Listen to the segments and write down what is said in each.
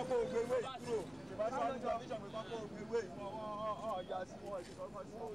pápá ògbéwé kúrò ìbáṣọ àbíṣọ mi pápá ògbéwé wọn wọn ọjà sí wọn ìṣèkọ kan sí wọn.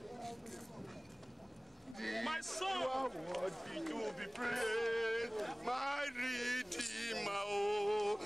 My son, worthy to be praised, my Redeemer. Oh.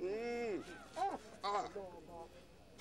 Mm. Ah.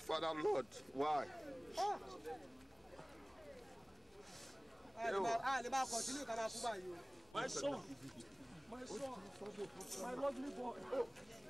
Father Lord, why? a lè máa kọ̀tínú ká máa kú báyìí o. my son, my son, my lovely boy.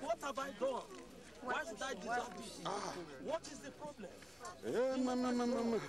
What have I done? Why should I deserve this? What is the problem? Eh, mama, mama, mama.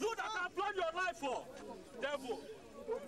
You that have planned your life for, devil,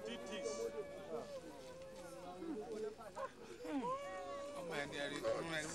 did this.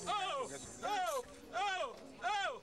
Oh, oh, oh, oh!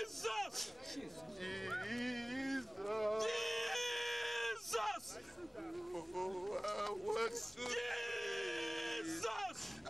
Jesus! Jesus. Jesus! Oh, I want to. Jesus!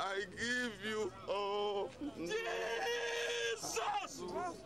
I give you all. Jesus! Oh,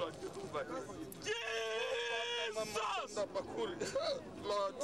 Lord, Jehovah. Jesus! Lord.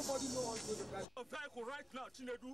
A vehicle right now, Chinedu.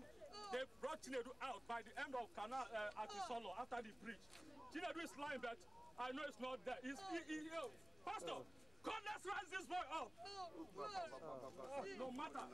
They brought Chinedu out by the end of Canal uh, at Isolo after the bridge. Chinedu is lying, but I know it's not there. He's, he, he, he, Pastor, come, let's rise this boy up. No matter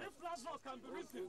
if Lazarus can be risen,